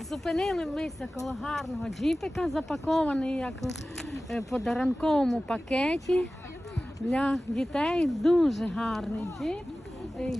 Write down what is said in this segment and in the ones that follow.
Зупинили мися коло гарного джіпика, запакований як е, подарунковому пакеті для дітей. Дуже гарний джип. Е,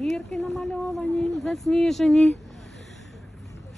Гірки намальовані, засніжені.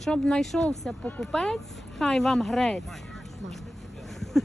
Щоб знайшовся покупець, хай вам грець.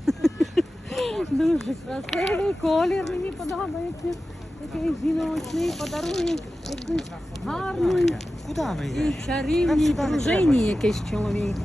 Дуже красивий колір, мені подобається. Такий жіночний подарує якусь гарну Куди ми йдемо? і чарівній дружині якийсь чоловік.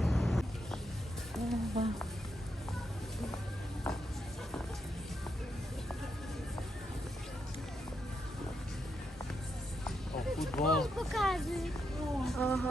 О, футбол. Показують.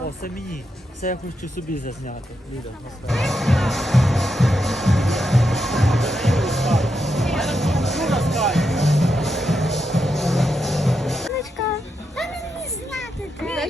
О, це мені. Це я хочу собі зазняти. Люда, Сонечка,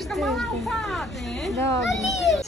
зняти треба. Добре.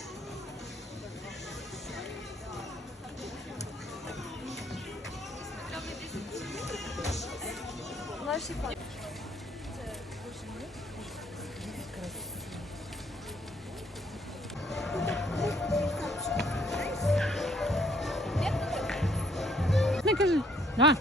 Не кажи. Давай.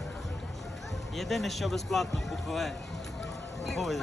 Єдине, що безплатно в Буковелі. Ой,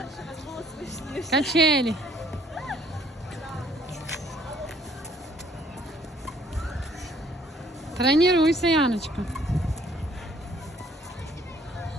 Качелі. Тренуйся, Яночка.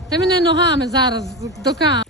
Ти мене ногами зараз до камери.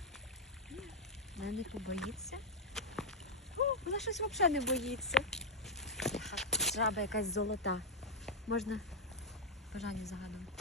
Мене побоїться? О, вона щось взагалі не боїться. Жаба якась золота. Можна бажання загадувати.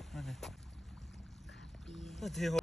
його.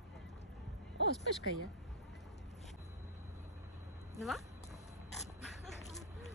О, спишка є. Нема?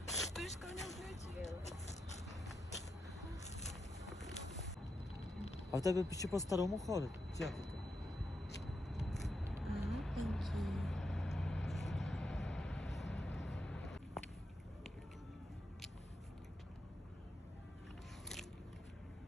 Спишка не включила. А в тебе чи по старому ходить? Чи як.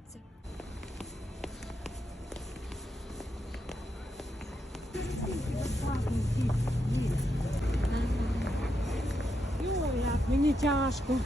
Це. Ой, як мені тяжко.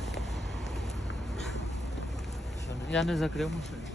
Я не закрив машину.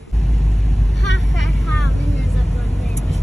Мене заплатили.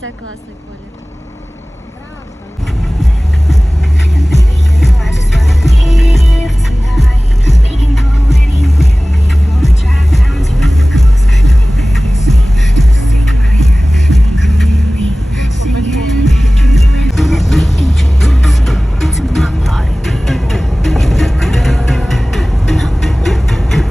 Це класний колір.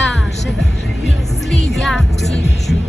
даже если я птичу.